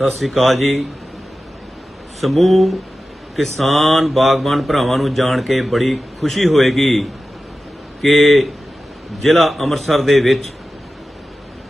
ਸਤਿ ਸ੍ਰੀ ਅਕਾਲ ਜੀ। ਸਮੂਹ ਕਿਸਾਨ ਬਾਗਬਾਨ ਭਰਾਵਾਂ ਨੂੰ ਜਾਣ ਕੇ ਬੜੀ ਖੁਸ਼ੀ ਹੋਏਗੀ ਕਿ ਜ਼ਿਲ੍ਹਾ ਅੰਮ੍ਰਿਤਸਰ ਦੇ ਵਿੱਚ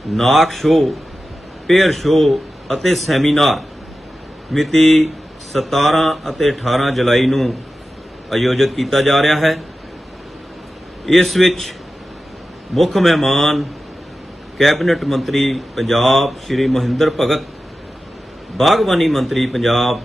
ਨਾਕ ਸ਼ੋ ਪੇਅਰ ਸ਼ੋ ਅਤੇ ਸੈਮੀਨਾਰ ਮਿਤੀ 17 ਅਤੇ 18 ਜੁਲਾਈ ਨੂੰ ਆਯੋਜਿਤ ਕੀਤਾ ਜਾ ਰਿਹਾ ਹੈ। ਇਸ ਵਿੱਚ ਮੁੱਖ ਮਹਿਮਾਨ ਕੈਬਨਿਟ ਮੰਤਰੀ ਪੰਜਾਬ ਸ਼੍ਰੀ ਮਹਿੰਦਰ ਭਗਤ ਬਾਗਬਾਨੀ ਮੰਤਰੀ ਪੰਜਾਬ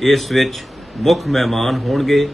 ਇਸ ਵਿੱਚ ਮੁੱਖ ਮਹਿਮਾਨ ਹੋਣਗੇ।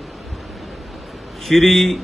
ਸ਼੍ਰੀ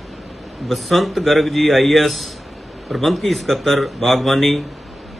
ਬਸੰਤ ਗਰਗ ਜੀ ਆਈਐਸ ਪ੍ਰਬੰਧਕੀ ਸਕੱਤਰ ਬਾਗਬਾਨੀ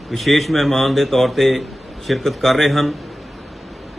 ਵਿਸ਼ੇਸ਼ ਮਹਿਮਾਨ ਦੇ ਤੌਰ ਤੇ ਸ਼ਿਰਕਤ ਕਰ ਰਹੇ ਹਨ।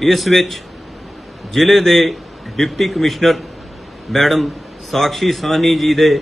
ਇਸ ਵਿੱਚ ਜ਼ਿਲ੍ਹੇ ਦੇ deputy commissioner madam Sakshi Sahni ji ਦੇ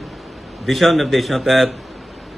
ਦਿਸ਼ਾ ਨਿਰਦੇਸ਼ਾਂ ਤਹਿਤ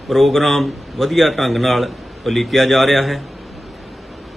ਪ੍ਰੋਗਰਾਮ ਵਧੀਆ ਢੰਗ ਨਾਲ ਉਲੀਕਿਆ ਜਾ ਰਿਹਾ ਹੈ।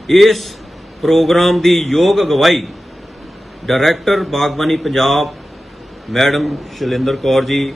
ਇਸ ਪ੍ਰੋਗਰਾਮ ਦੀ ਯੋਗ ਅਗਵਾਈ ਡਾਇਰੈਕਟਰ ਬਾਗਬਾਨੀ ਪੰਜਾਬ ਮੈਡਮ ਸ਼ੈਲਿੰਦਰ ਕੌਰ ਜੀ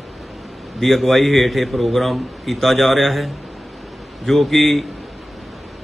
ਦੀ ਅਗਵਾਈ ਹੇਠ ਇਹ ਪ੍ਰੋਗਰਾਮ ਕੀਤਾ ਜਾ ਰਿਹਾ ਹੈ, ਜੋ ਕਿ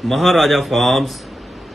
ਮਹਾਰਾਜਾ ਫਾਰਮਸ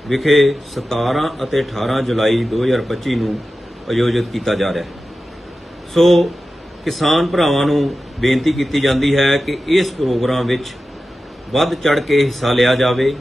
ਵਿਖੇ 17 ਅਤੇ 18 ਜੁਲਾਈ 2025 ਨੂੰ ਆਯੋਜਿਤ ਕੀਤਾ ਜਾ ਰਿਹਾ ਹੈ। ਸੋ ਕਿਸਾਨ ਭਰਾਵਾਂ ਨੂੰ ਬੇਨਤੀ ਕੀਤੀ ਜਾਂਦੀ ਹੈ ਕਿ ਇਸ ਪ੍ਰੋਗਰਾਮ ਵਿੱਚ ਵੱਧ ਚੜ ਕੇ ਹਿੱਸਾ ਲਿਆ ਜਾਵੇ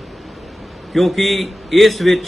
ਕਿਉਂਕਿ ਇਸ ਵਿੱਚ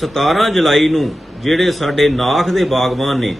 17 ਜੁਲਾਈ ਨੂੰ ਜਿਹੜੇ ਸਾਡੇ ਨਾਖ ਦੇ ਬਾਗਬਾਨ ਨੇ,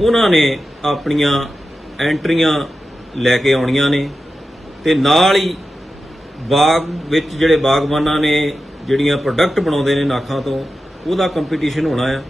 ਉਹਨਾਂ ਨੇ ਆਪਣੀਆਂ ਐਂਟਰੀਆਂ ਲੈ ਕੇ ਆਉਣੀਆਂ ਨੇ ਤੇ ਨਾਲ ਹੀ ਬਾਗ ਵਿੱਚ ਜਿਹੜੇ ਬਾਗਬਾਨਾਂ ਨੇ, ਜਿਹੜੀਆਂ ਪ੍ਰੋਡਕਟ ਬਣਾਉਂਦੇ ਨੇ ਨਾਖਾਂ ਤੋਂ, ਉਹਦਾ ਕੰਪੀਟੀਸ਼ਨ ਹੋਣਾ ਆ।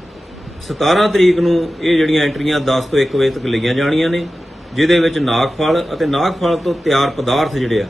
17 ਤਰੀਕ ਨੂੰ ਇਹ ਜਿਹੜੀਆਂ ਐਂਟਰੀਆਂ 10 ਤੋਂ 1 ਵਜੇ ਤੱਕ ਲਈਆਂ ਜਾਣੀਆਂ ਨੇ, ਜਿਹਦੇ ਵਿੱਚ ਨਾਗਫਲ ਅਤੇ ਨਾਗਫਲ ਤੋਂ ਤਿਆਰ ਪਦਾਰਥ ਜਿਹੜੇ ਆ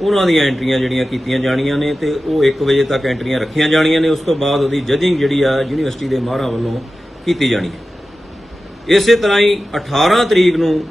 ਉਹਨਾਂ ਦੀਆਂ ਐਂਟਰੀਆਂ ਜਿਹੜੀਆਂ ਕੀਤੀਆਂ ਜਾਣੀਆਂ ਨੇ ਤੇ ਉਹ 1 ਵਜੇ ਤੱਕ ਐਂਟਰੀਆਂ ਰੱਖੀਆਂ ਜਾਣੀਆਂ ਨੇ, ਉਸ ਤੋਂ ਬਾਅਦ ਉਹਦੀ ਜਜਿੰਗ ਜਿਹੜੀ ਆ ਯੂਨੀਵਰਸਿਟੀ ਦੇ ਮਾਹਰਾਂ ਵੱਲੋਂ ਕੀਤੀ ਜਾਣੀ ਹੈ। ਇਸੇ ਤਰ੍ਹਾਂ ਹੀ 18 ਤਰੀਕ ਨੂੰ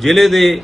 ਜ਼ਿਲ੍ਹੇ ਦੇ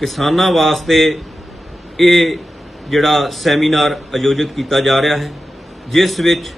ਕਿਸਾਨਾਂ ਵਾਸਤੇ ਇਹ ਜਿਹੜਾ ਸੈਮੀਨਾਰ ਆਯੋਜਿਤ ਕੀਤਾ ਜਾ ਰਿਹਾ ਹੈ, ਜਿਸ ਵਿੱਚ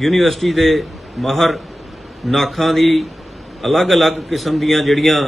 ਯੂਨੀਵਰਸਿਟੀ ਦੇ ਮਾਹਰ ਨਾਖਾਂ ਦੀ ਅਲੱਗ-ਅਲੱਗ ਕਿਸਮ ਦੀਆਂ ਜਿਹੜੀਆਂ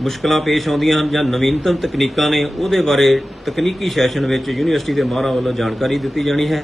ਮੁਸ਼ਕਲਾਂ ਪੇਸ਼ ਆਉਂਦੀਆਂ ਹਨ ਜਾਂ ਨਵੀਨਤਮ ਤਕਨੀਕਾਂ ਨੇ ਉਹਦੇ ਬਾਰੇ ਤਕਨੀਕੀ ਸੈਸ਼ਨ ਵਿੱਚ ਯੂਨੀਵਰਸਿਟੀ ਦੇ ਮਾਹਰਾਂ ਵੱਲੋਂ ਜਾਣਕਾਰੀ ਦਿੱਤੀ ਜਾਣੀ ਹੈ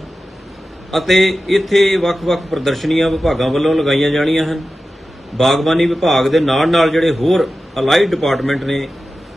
ਅਤੇ ਇੱਥੇ ਵੱਖ-ਵੱਖ ਪ੍ਰਦਰਸ਼ਨੀਆਂ ਵਿਭਾਗਾਂ ਵੱਲੋਂ ਲਗਾਈਆਂ ਜਾਣੀਆਂ ਹਨ। ਬਾਗਬਾਨੀ ਵਿਭਾਗ ਦੇ ਨਾਲ-ਨਾਲ ਜਿਹੜੇ ਹੋਰ ਅਲਾਈਡ ਡਿਪਾਰਟਮੈਂਟ ਨੇ,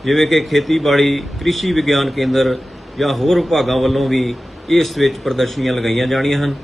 ਜਿਵੇਂ ਕਿ ਖੇਤੀਬਾੜੀ, ਕ੍ਰਿਸ਼ੀ ਵਿਗਿਆਨ ਕੇਂਦਰ ਜਾਂ ਹੋਰ ਵਿਭਾਗਾਂ ਵੱਲੋਂ ਵੀ ਇਸ ਵਿੱਚ ਪ੍ਰਦਰਸ਼ਨੀਆਂ ਲਗਾਈਆਂ ਜਾਣੀਆਂ ਹਨ।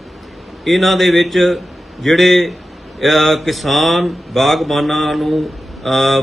ਇਹਨਾਂ ਦੇ ਵਿੱਚ ਜਿਹੜੇ ਕਿਸਾਨ ਬਾਗਬਾਨਾਂ ਨੂੰ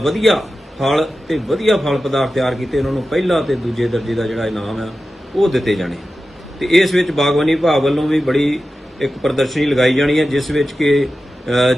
ਵਧੀਆ ਫਲ ਤੇ ਵਧੀਆ ਫਲ ਪਦਾਰਥ ਤਿਆਰ ਕੀਤੇ, ਉਹਨਾਂ ਨੂੰ ਪਹਿਲਾ ਤੇ ਦੂਜੇ ਦਰਜੇ ਦਾ ਜਿਹੜਾ ਇਨਾਮ ਆ, ਉਹ ਦਿੱਤੇ ਜਾਣੇ। ਤੇ ਇਸ ਵਿੱਚ ਬਾਗਬਾਨੀ ਵਿਭਾਗ ਵੱਲੋਂ ਵੀ ਬੜੀ ਇੱਕ ਪ੍ਰਦਰਸ਼ਨੀ ਲਗਾਈ ਜਾਣੀ ਹੈ, ਜਿਸ ਵਿੱਚ ਕਿ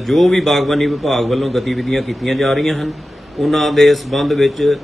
ਜੋ ਵੀ ਬਾਗਬਾਨੀ ਵਿਭਾਗ ਵੱਲੋਂ ਗਤੀਵਿਧੀਆਂ ਕੀਤੀਆਂ ਜਾ ਰਹੀਆਂ ਹਨ, ਉਹਨਾਂ ਦੇ ਸਬੰਧ ਵਿੱਚ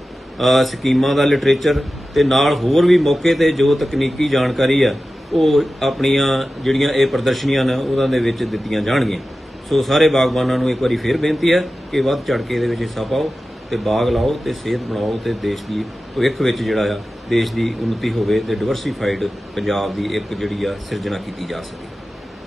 ਸਕੀਮਾਂ ਦਾ ਲਿਟਰੇਚਰ ਤੇ ਨਾਲ ਹੋਰ ਵੀ ਮੌਕੇ ਤੇ ਜੋ ਤਕਨੀਕੀ ਜਾਣਕਾਰੀ ਆ, ਉਹ ਆਪਣੀਆਂ ਜਿਹੜੀਆਂ ਇਹ ਪ੍ਰਦਰਸ਼ਨੀਆਂ ਨੇ, ਉਹਨਾਂ ਦੇ ਵਿੱਚ ਦਿੱਤੀਆਂ ਜਾਣਗੀਆਂ। ਸੋ ਸਾਰੇ ਬਾਗਬਾਨਾਂ ਨੂੰ ਇੱਕ ਵਾਰੀ ਫੇਰ ਬੇਨਤੀ ਹੈ ਕਿ ਵੱਧ ਚੜ ਕੇ ਇਹਦੇ ਵਿੱਚ ਹਿੱਸਾ ਪਾਓ। ਤੇ ਬਾਗ ਲਾਓ ਤੇ ਸਿਹਤ ਬਣਾਓ ਤੇ ਦੇਸ਼ ਦੀ ਭਵਿੱਖ ਵਿੱਚ ਜਿਹੜਾ ਆ, ਦੇਸ਼ ਦੀ ਉન્નਤੀ ਹੋਵੇ ਤੇ ਡਿਵਰਸੀਫਾਈਡ ਪੰਜਾਬ ਦੀ ਇੱਕ ਜਿਹੜੀ ਆ ਸਿਰਜਣਾ ਕੀਤੀ ਜਾ ਸਕੇ।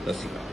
ਸਤਿ ਸ਼੍ਰੀ ਅਕਾਲ।